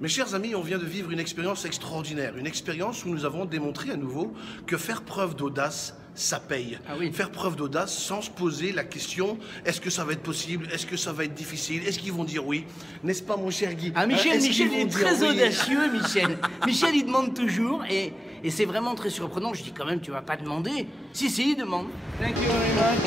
Mes chers amis, on vient de vivre une expérience extraordinaire, une expérience où nous avons démontré à nouveau que faire preuve d'audace, ça paye. Ah oui. Faire preuve d'audace sans se poser la question est-ce que ça va être possible Est-ce que ça va être difficile Est-ce qu'ils vont dire oui N'est-ce pas, mon cher Guy? Ah, Michel, Michel qu'ils est très oui? audacieux, Michel. Michel, il demande toujours et, et c'est vraiment très surprenant. Je dis quand même, tu vas pas demander. Si, si, il demande. Thank you very much.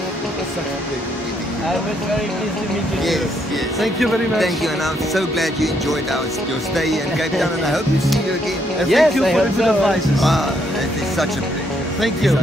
I was very pleased to meet you. Yes, yes. Thank you very much. Thank you, and I'm so glad you enjoyed our, your stay in Cape Town, and I hope to see you again. And Yes, thank you I for the good so. advices. Ah, that is such a pleasure. Thank you.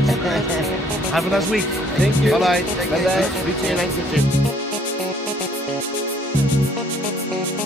Have a nice week. Thank you. Bye bye. Bye bye. Meet you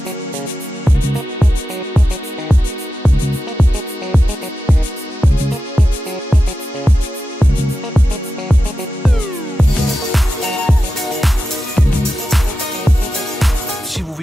next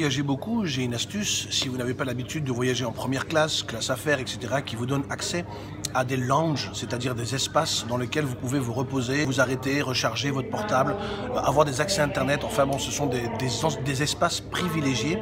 voyagez beaucoup, j'ai une astuce. Si vous n'avez pas l'habitude de voyager en première classe, classe affaires, etc., qui vous donne accès à des lounges, c'est-à-dire des espaces dans lesquels vous pouvez vous reposer, vous arrêter, recharger votre portable, euh, avoir des accès Internet. Enfin bon, ce sont des, espaces privilégiés.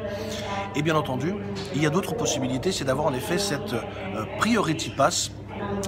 Et bien entendu, il y a d'autres possibilités, c'est d'avoir en effet cette euh, Priority Pass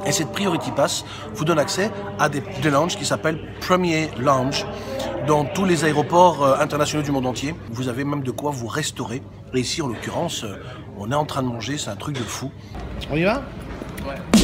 et cette Priority Pass vous donne accès à des, des lounges qui s'appellent Premier Lounge dans tous les aéroports euh, internationaux du monde entier. Vous avez même de quoi vous restaurer. Et ici, en l'occurrence, euh, on est en train de manger, c'est un truc de fou. On y va? Dis,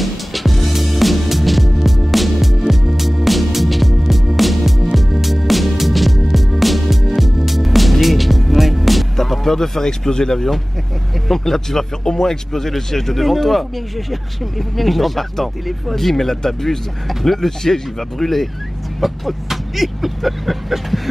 peur de faire exploser l'avion Non, mais là, tu vas faire au moins exploser le siège de devant non, toi. faut bien que je cherche, mais faut bien que je Non, mais cherche attends. mon téléphone. Guy, mais là, t'abuses. Le, le siège, il va brûler. C'est pas possible.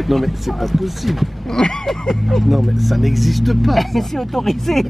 Non, mais c'est pas possible. Non, mais ça n'existe pas. C'est autorisé.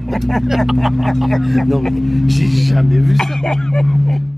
Non, mais j'ai jamais vu ça.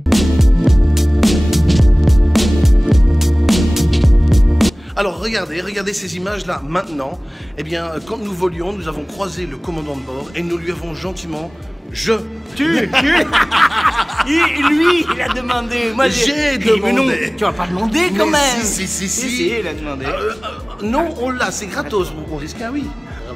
Alors regardez, regardez ces images-là maintenant. Eh bien, quand nous volions, nous avons croisé le commandant de bord et nous lui avons gentiment je. Tu, tu. Il- lui, il a demandé. Moi, J'ai mais non, demandé. tu vas pas demander quand Mais même. si, si, si, si. il a demandé. Euh, euh, non, on l'a, c'est gratos. On risque un oui.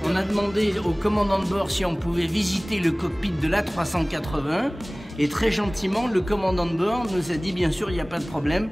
On a demandé au commandant de bord si on pouvait visiter le cockpit de l'A380 et très gentiment, le commandant de bord nous a dit bien sûr, il n'y a pas de problème.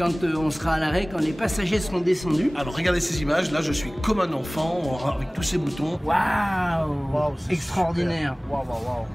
Quand euh, on sera à l'arrêt, quand les passagers seront descendus. Alors regardez ces images. Là, je suis comme un enfant en- avec tous ces boutons. Waouh Wow, c'est Extraordinaire. Wow, wow, wow.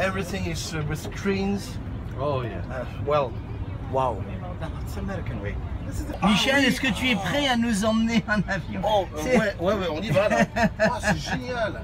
Everything is uh, with screens. Oh yeah. Uh, well, wow. It's American way. Michel, est-ce que tu es prêt à nous emmener en avion? Oh, euh, ouais, ouais, ouais, on y va là. Oh, c'est génial.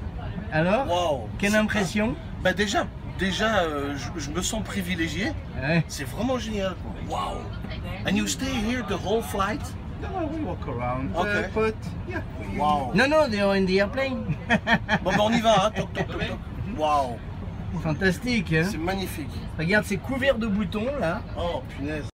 Alors Wow. Quelle impression Bah déjà, déjà, euh, je, je me sens privilégié. Ouais. C'est vraiment génial. Wow. And you stay here the whole flight? No, we walk around. Okay. Uh, but yeah, we, Wow. Non, non, they are in the airplane. Bon, bah on y va, hein. Toc, toc, toc, toc. Wow. Fantastique, hein C'est magnifique. Regarde, c'est couvert de boutons, là. Oh, punaise.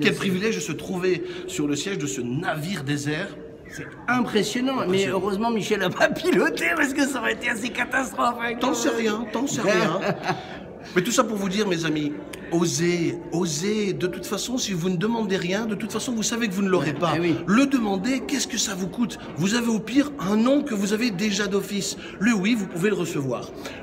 Quel privilège de se trouver sur le siège de ce navire désert. C'est impressionnant. Mais heureusement, Michel n'a pas piloté parce que ça aurait été assez catastrophique. T'en sais rien, t'en sais rien. Mais tout ça pour vous dire, mes amis, osez, osez. De toute façon, si vous ne demandez rien, de toute façon, vous savez que vous ne l'aurez pas. eh oui. Le demander, qu'est-ce que ça vous coûte? Vous avez au pire un nom que vous avez déjà d'office. Le oui, vous pouvez le recevoir.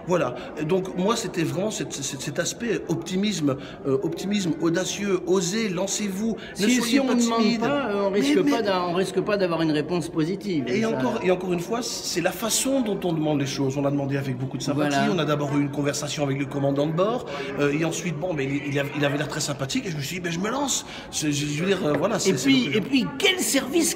Voilà. Et Donc moi, c'était vraiment cet, cet- cet aspect optimisme, euh, optimisme audacieux. Osez, lancez-vous. Ne Si, soyez si on pas ne demande timide. pas, euh, on risque mais- pas on risque pas d'avoir une réponse positive. et encore, et encore une fois, c'est la façon dont on demande les choses. On a demandé avec beaucoup de sympathie. Voilà. On a d'abord eu une conversation avec le commandant de bord. euh, et ensuite, bon, mais il, il avait, l'air très sympathique. Et je me suis dit, ben, je me lance. Je, je veux dire, euh, voilà. Et puis, et puis, quel service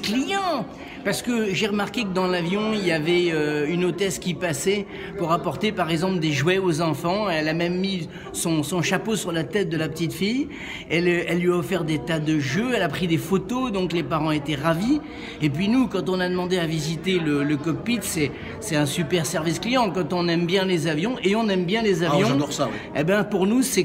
client? Parce que j'ai remarqué que dans l'avion, il y avait euh, une hôtesse qui passait pour apporter, par exemple, des jouets aux enfants. Elle a même mis son, son chapeau sur la tête de la petite fille. Elle, elle lui a offert des tas de jeux. Elle a pris des photos, donc les parents étaient ravis. Et puis nous, quand on a demandé à visiter le, le cockpit, c'est un super service client. Quand on aime bien les avions, et on aime bien les Ah, avions. j'adore ça, oui. Eh ben, pour nous, c'est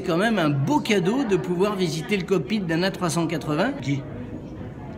quand même un beau cadeau de pouvoir visiter le cockpit d'un A380. Guy,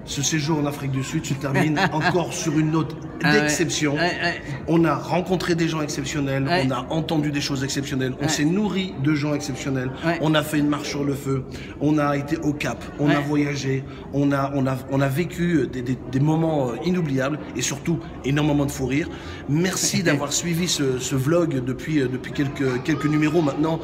Ce séjour en Afrique du Sud se termine encore sur une note Ah ouais. d'exception. Ouais, ouais. On a rencontré des gens exceptionnels, Ouais. on a entendu des choses exceptionnelles, on s'est nourri de gens exceptionnels, on a fait une marche sur le feu, on a été au Cap, on a voyagé, on a, on a, on a vécu des, des- des moments euh, inoubliables et surtout énormément de fou rire. Merci d'avoir suivi ce, ce vlog depuis, euh, depuis quelques, quelques numéros maintenant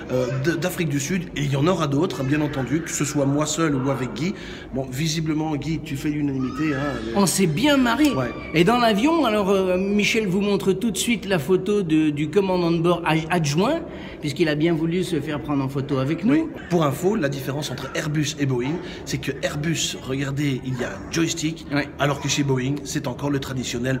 euh, d'Afrique du Sud et il y en aura d'autres, bien entendu, que ce soit moi seul ou avec Guy. Bon, visiblement, Guy, tu fais l'unanimité. Hein, On s'est bien marré. Ouais. Et dans l'avion, alors euh, Michel vous montre tout de suite la photo de- du commandant de bord ad- adjoint, puisqu'il a bien voulu se faire prendre en photo avec nous. Oui. Pour info, la différence entre Airbus et Boeing, c'est que Airbus, regardez, il y a un joystick, Ouais. alors que chez Boeing, c'est encore le traditionnel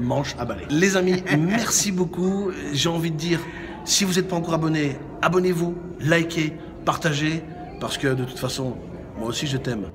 manche à balai. Les amis, merci beaucoup. J'ai envie de dire, si vous n'êtes pas encore abonné, abonnez-vous, likez, partagez, parce que de toute façon, moi aussi je t'aime.